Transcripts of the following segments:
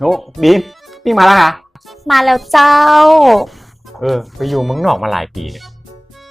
โอ้บีมพี่มาแล้วค่ะ มาแล้วเจ้า เออ ไปอยู่เมืองนอกมาหลายปีเนี่ย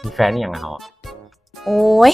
มีแฟนนี่ยังไงเขาอะโอ้ย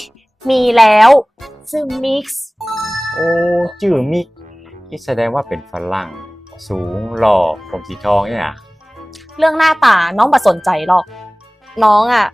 มีแล้วซึ่งมิกซ์ โอ้จื่อมิกนี่แสดงว่าเป็นฝรั่ง สูงหล่อผมสีทองเนี่ยนะเรื่องหน้าตาน้องบ่สนใจหรอก น้องอะ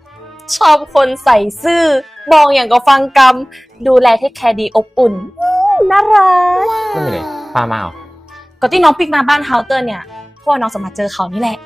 ชอบคนใส่ซื่อมองอย่างกับฟังกำดูแลเทคแคร์ดีอบอุ่นอื้อน่ารัก ไม่เป็นไรป้ามาเหรอ ก็ที่น้องปิกมาบ้านเฮาเตอร์เนี่ยเพราะว่อน้องสามารถเจอเขานี่แหละ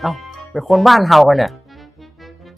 เอ้าเป็นคนบ้านเฮากันเนี่ย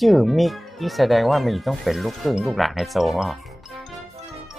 จื่อมิกนี่แสดงว่ามันต้องเป็นลูกครึ่งลูกหลานไฮโซมั้งเหรอ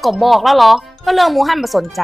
ก็บอกแล้วเหรอก็เรื่องหมูฮั่นบ่สนใจ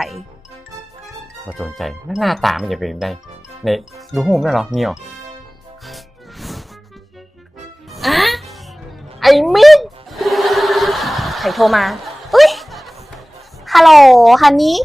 มาสนใจแล้วหน้าตามันจะเป็นยังไงเนี่ยดูหูมได้เหรอมีเหรออะไอ้มิกใครโทรมา อุ้ยฮัลโหลฮันนี้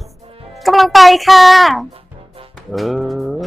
กำลังไปค่ะ เอ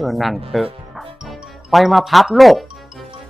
อ นั่นเตอะ ไปมาพับโลก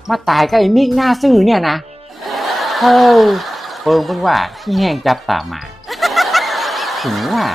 มาตายกับไอ้มิกหน้าซื่อเนี่ยนะเฮ้ยเฟิงเพิ่งว่าที่แห้งจับตามา ถึงว่า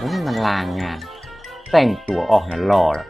วันมันลางงาน แต่งตัวออกนี่ยหล่อแล้ว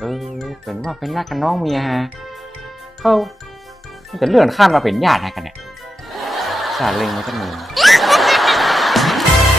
เออเป็นว่าเป็นนักกันน้องเมียฮะเขามันจะเลื่อนขั้นมาเป็นญาติให้กันเนี่ยสาเล็งมาตั้งมือ